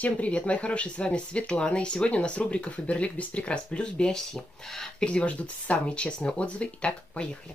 Всем привет, мои хорошие, с вами Светлана, и сегодня у нас рубрика Фаберлик без прикрас плюс Биоси. Впереди вас ждут самые честные отзывы, итак, поехали.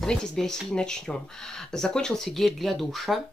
Давайте с Биоси начнем. Закончился гель для душа.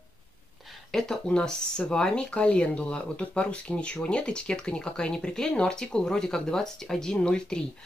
Это у нас с вами календула. Вот тут по-русски ничего нет, этикетка никакая не приклеена, но артикул вроде как 2103.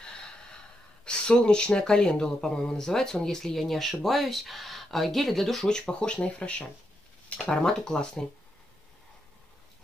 Солнечная календула, по-моему, называется он, если я не ошибаюсь. А, гель для душа очень похож на Эфроша. По аромату классный.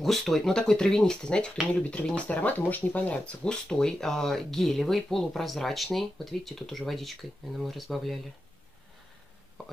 Густой, ну такой травянистый, знаете, кто не любит травянистые ароматы, может не понравиться. Густой, э, гелевый, полупрозрачный. Вот видите, тут уже водичкой, наверное, мы разбавляли.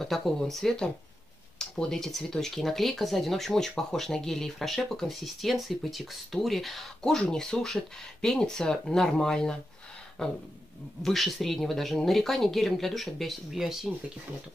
Такого он цвета под эти цветочки. И наклейка сзади, ну, в общем, очень похож на гели и фраше по консистенции, по текстуре. Кожу не сушит, пенится нормально выше среднего даже. Нареканий гелем для душа от биоси никаких нету.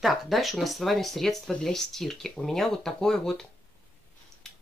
Так, дальше у нас с вами средства для стирки. У меня вот такое вот...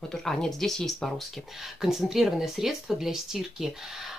вот а, нет, здесь есть по-русски. Концентрированное средство для стирки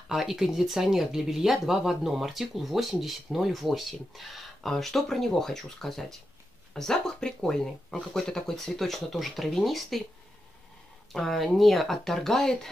а, и кондиционер для белья 2 в одном. Артикул 8008. А, что про него хочу сказать? Запах прикольный. Он какой-то такой цветочно тоже травянистый. А, не отторгает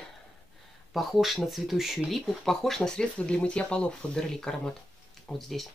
Похож на цветущую липу, похож на средство для мытья полов Фаберлик аромат. Вот здесь.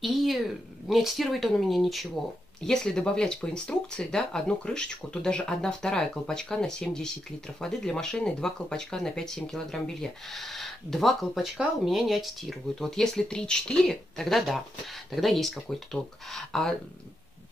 И не отстирывает он у меня ничего. Если добавлять по инструкции, да, одну крышечку, то даже одна вторая колпачка на 7-10 литров воды для машины и два колпачка на 5-7 килограмм белья. Два колпачка у меня не отстирывают. Вот если 3-4, тогда да, тогда есть какой-то толк. А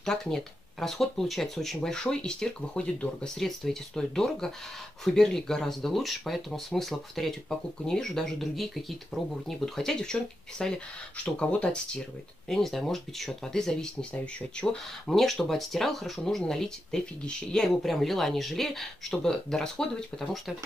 так нет. Расход получается очень большой, и стирка выходит дорого. Средства эти стоят дорого, Фаберлик гораздо лучше, поэтому смысла повторять эту покупку не вижу, даже другие какие-то пробовать не буду. Хотя девчонки писали, что у кого-то отстирывает. Я не знаю, может быть еще от воды зависит, не знаю еще от чего. Мне, чтобы отстирал хорошо, нужно налить дофигище. Я его прям лила, не жалею, чтобы дорасходовать, потому что,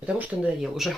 потому что надоел уже.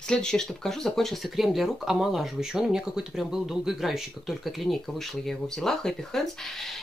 Следующее, что покажу, закончился крем для рук омолаживающий. Он у меня какой-то прям был долгоиграющий. Как только эта линейка вышла, я его взяла. Happy Hands.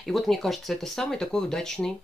И вот мне кажется, это самый такой удачный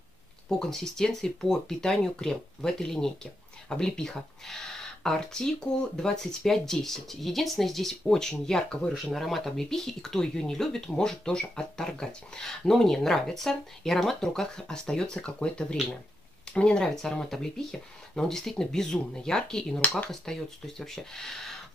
по консистенции, по питанию крем в этой линейке. Облепиха. Артикул 2510. Единственное, здесь очень ярко выражен аромат облепихи, и кто ее не любит, может тоже отторгать. Но мне нравится, и аромат на руках остается какое-то время. Мне нравится аромат облепихи, но он действительно безумно яркий и на руках остается. То есть вообще...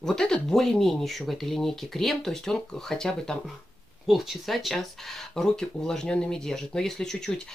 Вот этот более-менее еще в этой линейке крем, то есть он хотя бы там полчаса, час руки увлажненными держит. Но если чуть-чуть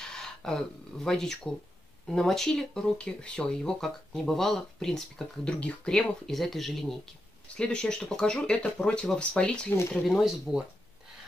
э, водичку намочили руки, все, его как не бывало, в принципе, как и других кремов из этой же линейки. Следующее, что покажу, это противовоспалительный травяной сбор.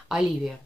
Оливия.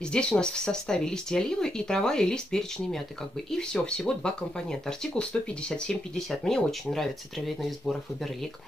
Здесь у нас в составе листья оливы и трава и лист перечной мяты. Как бы. И все, всего два компонента. Артикул 157,50. Мне очень нравятся травяные сборы Фаберлик.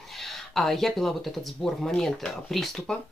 А, я пила вот этот сбор в момент а, приступа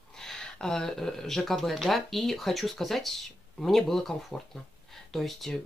а, э, ЖКБ, да, и хочу сказать, мне было комфортно. То есть э,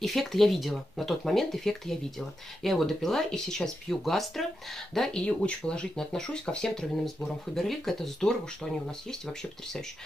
эффект я видела. На тот момент эффект я видела. Я его допила и сейчас пью гастро, да, и очень положительно отношусь ко всем травяным сборам Фаберлик. Это здорово, что они у нас есть, вообще потрясающе.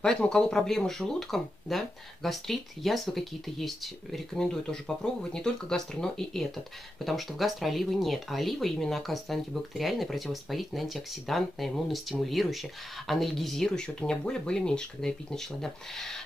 Поэтому у кого проблемы с желудком, да, гастрит, язвы какие-то есть, рекомендую тоже попробовать. Не только гастро, но и этот. Потому что в гастро оливы нет. А олива именно оказывается антибактериальная, противовоспалительная, антиоксидантная, иммуностимулирующая, анальгизирующая. Вот у меня боли были меньше, когда я пить начала, да.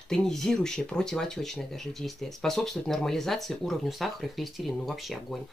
Тонизирующая, противоотечное даже действие. Способствует нормализации уровню сахара и холестерина. Ну вообще огонь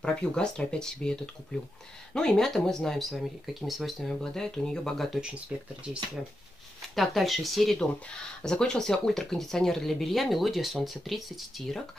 пропью гастро, опять себе этот куплю. Ну и мята мы знаем с вами, какими свойствами обладает. У нее богат очень спектр действия. Так, дальше, серия дом. Закончился ультракондиционер для белья «Мелодия солнца» 30 стирок.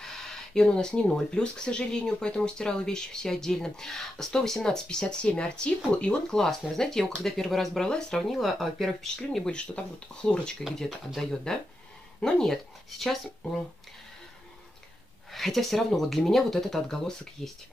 И он у нас не 0 плюс, к сожалению, поэтому стирала вещи все отдельно. 118,57 артикул, и он классный. Знаете, я его когда первый раз брала, я сравнила, а первые впечатления были, что там вот хлорочкой где-то отдает, да? Но нет, сейчас... Хотя все равно, вот для меня вот этот отголосок есть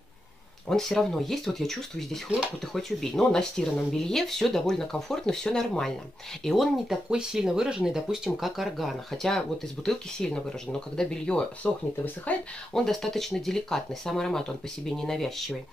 он все равно есть. Вот я чувствую здесь хлорку, ты хоть убей. Но на стиранном белье все довольно комфортно, все нормально. И он не такой сильно выраженный, допустим, как органа. Хотя вот из бутылки сильно выражен. Но когда белье сохнет и высыхает, он достаточно деликатный. Сам аромат, он по себе не навязчивый.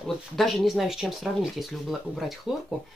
Вот даже не знаю, с чем сравнить, если убрать хлорку.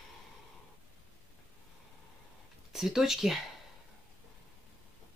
Цветочки.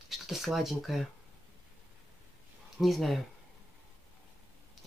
Что-то сладенькое. Не знаю.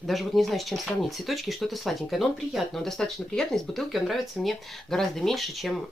Даже вот не знаю, с чем сравнить. Цветочки что-то сладенькое. Но он приятный, он достаточно приятный. Из бутылки он нравится мне гораздо меньше, чем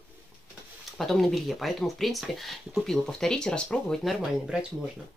потом на белье. Поэтому, в принципе, и купила. Повторите, распробовать нормально, брать можно.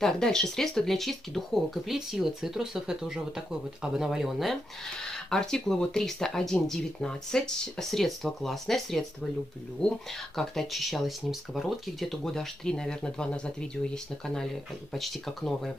Так, дальше средства для чистки духовок и плит, сила цитрусов, это уже вот такое вот обновленное. Артикул его 301.19. Средство классное, средство люблю. Как-то очищала с ним сковородки, где-то года аж три, наверное, два назад видео есть на канале, почти как новое.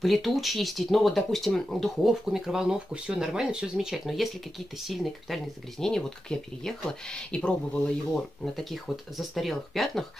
Плиту чистить, ну вот, допустим, духовку, микроволновку, все нормально, все замечательно. Но если какие-то сильные капитальные загрязнения, вот как я переехала и пробовала его на таких вот застарелых пятнах,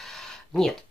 нет,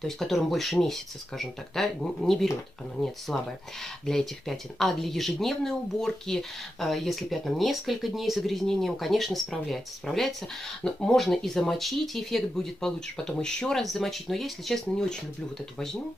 то есть которым больше месяца, скажем так, да, не берет оно, нет, слабое для этих пятен. А для ежедневной уборки, э, если пятнам несколько дней загрязнением, конечно, справляется. Справляется, но можно и замочить, эффект будет получше, потом еще раз замочить. Но я, если честно, не очень люблю вот эту возню.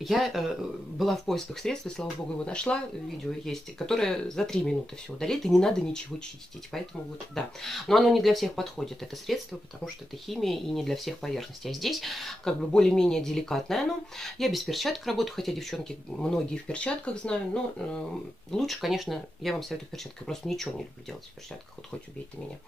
Я э, была в поисках средств, и, слава богу, его нашла, видео есть, которое за три минуты все удалит, и не надо ничего чистить. Поэтому вот, да. Но оно не для всех подходит, это средство, потому что это химия и не для всех поверхностей. А здесь как бы более-менее деликатное оно. Я без перчаток работаю, хотя девчонки многие в перчатках знаю, но э, лучше, конечно, я вам советую в перчатках. Я просто ничего не люблю делать в перчатках, вот хоть убей ты меня.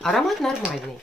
Аромат нормальный.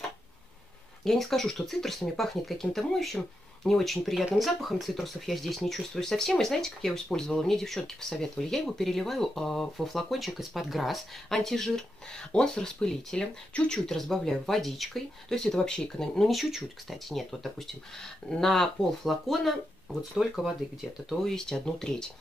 Я не скажу, что цитрусами пахнет каким-то моющим, не очень приятным запахом цитрусов я здесь не чувствую совсем. И знаете, как я его использовала? Мне девчонки посоветовали. Я его переливаю э, во флакончик из-под грас, антижир. Он с распылителем. Чуть-чуть разбавляю водичкой. То есть это вообще экономия. Ну, не чуть-чуть, кстати, нет. Вот, допустим, на пол флакона вот столько воды где-то, то есть одну треть.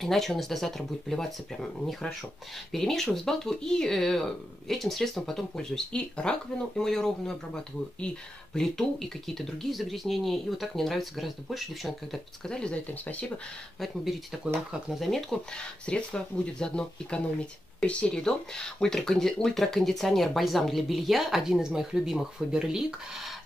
Иначе он из дозатора будет плеваться прям нехорошо. Перемешиваю, взбалтываю и э, этим средством потом пользуюсь. И раковину эмалированную обрабатываю, и плиту, и какие-то другие загрязнения. И вот так мне нравится гораздо больше. Девчонки когда-то подсказали, за это им спасибо. Поэтому берите такой лайфхак на заметку. Средства будет заодно экономить. Из серии Дом ультраконди... ультракондиционер бальзам для белья. Один из моих любимых Faberlic.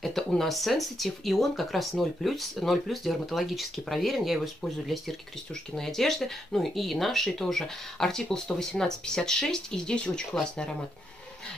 Это у нас Sensitive, и он как раз 0+, 0+, дерматологически проверен. Я его использую для стирки Крестюшкиной одежды, ну и нашей тоже. Артикул 118-56, и здесь очень классный аромат.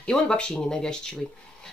И он вообще не навязчивый.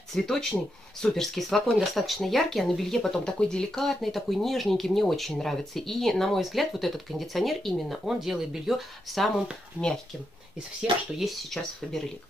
Цветочный, суперский. Флакон достаточно яркий, а на белье потом такой деликатный, такой нежненький. Мне очень нравится. И, на мой взгляд, вот этот кондиционер именно, он делает белье самым мягким из всех, что есть сейчас в Фаберлик.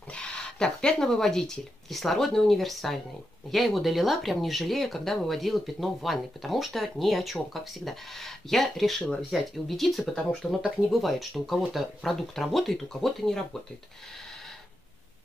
Так, пятновыводитель, кислородный универсальный. Я его долила, прям не жалея, когда выводила пятно в ванной, потому что ни о чем, как всегда. Я решила взять и убедиться, потому что ну так не бывает, что у кого-то продукт работает, у кого-то не работает.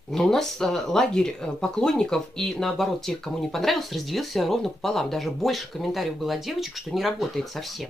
Но у нас э, лагерь э, поклонников и наоборот тех, кому не понравился, разделился ровно пополам. Даже больше комментариев было от девочек, что не работает совсем.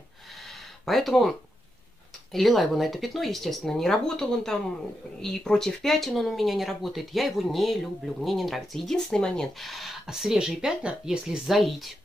Поэтому Лила его на это пятно, естественно, не работал он там, и против пятен он у меня не работает. Я его не люблю, мне не нравится. Единственный момент, свежие пятна, если залить,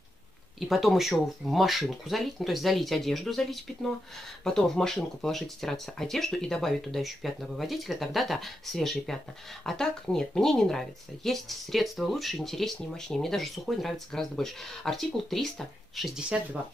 и потом еще в машинку залить, ну то есть залить одежду, залить пятно, потом в машинку положить стираться одежду и добавить туда еще пятновыводителя, тогда да, свежие пятна. А так нет, мне не нравится. Есть средства лучше, интереснее, мощнее. Мне даже сухой нравится гораздо больше. Артикул 362.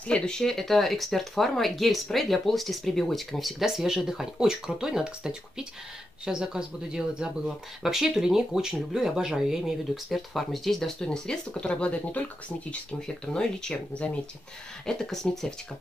Следующее, это Эксперт Фарма, гель-спрей для полости с пребиотиками, всегда свежее дыхание. Очень крутой, надо, кстати, купить. Сейчас заказ буду делать, забыла. Вообще эту линейку очень люблю и обожаю, я имею в виду Эксперт Фарма. Здесь достойное средство, которое обладает не только косметическим эффектом, но и лечебным, заметьте. Это космецевтика.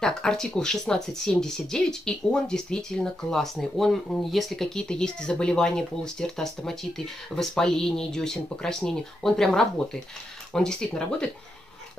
Так, артикул 1679, и он действительно классный. Он, если какие-то есть заболевания полости рта, стоматиты, воспаление десен, покраснение, он прям работает. Он действительно работает.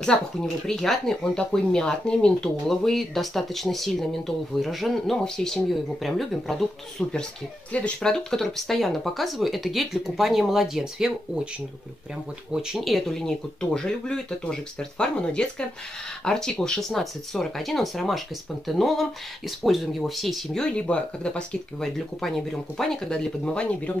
Запах у него приятный, он такой мятный, ментоловый, достаточно сильно ментол выражен, но мы всей семьей его прям любим, продукт суперский. Следующий продукт, который постоянно показываю, это гель для купания младенцев. Я его очень люблю, прям вот очень. И эту линейку тоже люблю, это тоже Эксперт Фарма, но детская. Артикул 1641, он с ромашкой с пантенолом. Используем его всей семьей, либо когда по скидке бывает для купания берем купание, когда для подмывания берем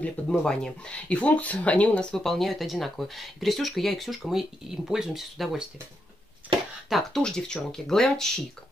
для подмывания. И функцию они у нас выполняют одинаковую. И Крестюшка, я и Ксюшка, мы им пользуемся с удовольствием. Так, тушь, девчонки, Glam Chic.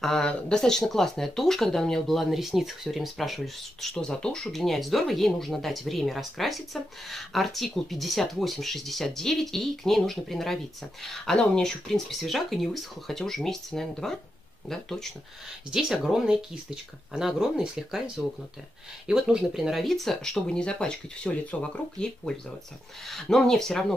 А, достаточно классная тушь, когда у меня была на ресницах, все время спрашивали, что за тушь, удлиняет здорово, ей нужно дать время раскраситься. Артикул 5869, и к ней нужно приноровиться. Она у меня еще, в принципе, свежак и не высохла, хотя уже месяца, наверное, два да, точно. Здесь огромная кисточка. Она огромная и слегка изогнутая. И вот нужно приноровиться, чтобы не запачкать все лицо вокруг, ей пользоваться. Но мне все равно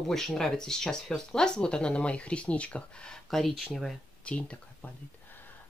больше нравится сейчас First Class. Вот она на моих ресничках коричневая. Тень такая падает.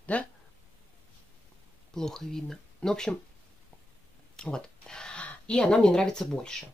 Да? Плохо видно. Ну, в общем, вот. И она мне нравится больше.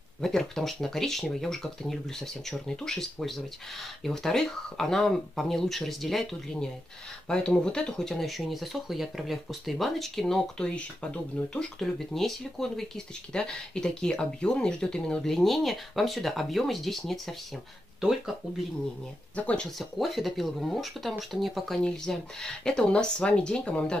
Во-первых, потому что она коричневая, я уже как-то не люблю совсем черные туши использовать. И во-вторых, она по мне лучше разделяет, удлиняет. Поэтому вот эту, хоть она еще и не засохла, я отправляю в пустые баночки, но кто ищет подобную тушь, кто любит не силиконовые кисточки, да, и такие объемные, ждет именно удлинения, вам сюда объема здесь нет совсем только удлинение. Закончился кофе, допил его муж, потому что мне пока нельзя. Это у нас с вами день, по-моему, да,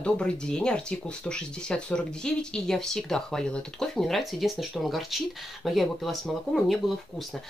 добрый день, артикул 160-49, и я всегда хвалила этот кофе. Мне нравится, единственное, что он горчит, но я его пила с молоком, и мне было вкусно.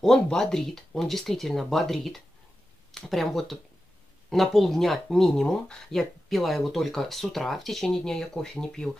Он бодрит, он действительно бодрит, прям вот на полдня минимум. Я пила его только с утра, в течение дня я кофе не пью.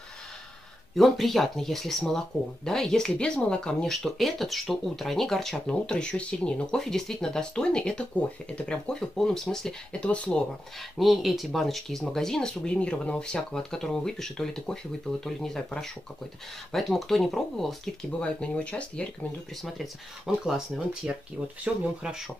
И он приятный, если с молоком. Да? Если без молока, мне что этот, что утро, они горчат, но утро еще сильнее. Но кофе действительно достойный, это кофе. Это прям кофе в полном смысле этого слова. Не эти баночки из магазина сублимированного всякого, от которого выпишешь, то ли ты кофе выпила, то ли, не знаю, порошок какой-то. Поэтому, кто не пробовал, скидки бывают на него часто, я рекомендую присмотреться. Он классный, он терпкий, вот все в нем хорошо.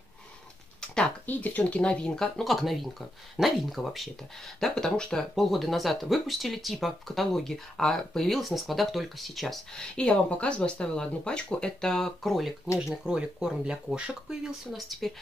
Так, и, девчонки, новинка. Ну, как новинка? Новинка, вообще-то. Да, потому что полгода назад выпустили типа в каталоге, а появилась на складах только сейчас. И я вам показываю, оставила одну пачку. Это кролик, нежный кролик, корм для кошек появился у нас теперь.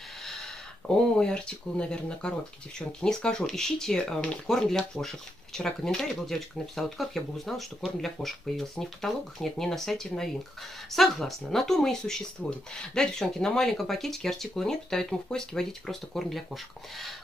Ой, артикул, наверное, на коробке, девчонки. Не скажу. Ищите э, корм для кошек. Вчера комментарий был, девочка написала, вот как я бы узнала, что корм для кошек появился. Ни в каталогах нет, ни на сайте в новинках. Согласна, на то мы и существуем. Да, девчонки, на маленьком пакетике артикула нет, поэтому в поиске вводите просто корм для кошек.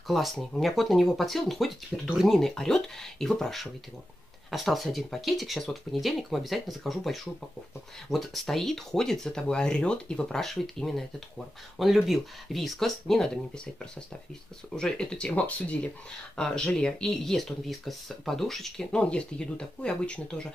Классный. У меня кот на него подсел, он ходит теперь дурниной, орет и выпрашивает его. Остался один пакетик, сейчас вот в понедельник ему обязательно закажу большую упаковку. Вот стоит, ходит за тобой, орет и выпрашивает именно этот корм. Он любил вискас, не надо мне писать про состав вискас, уже эту тему обсудили, а, желе. И ест он вискас подушечки, но он ест и еду такую обычно тоже.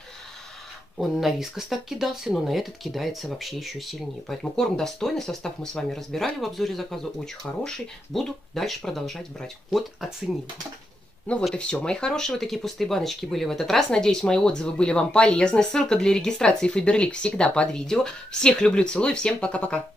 Он на вискас так кидался, но на этот кидается вообще еще сильнее. Поэтому корм достойный, состав мы с вами разбирали в обзоре заказа, очень хороший. Буду дальше продолжать брать. Кот оценил. Ну вот и все, мои хорошие, вот такие пустые баночки были в этот раз. Надеюсь, мои отзывы были вам полезны. Ссылка для регистрации Фаберлик всегда под видео. Всех люблю, целую, всем пока-пока.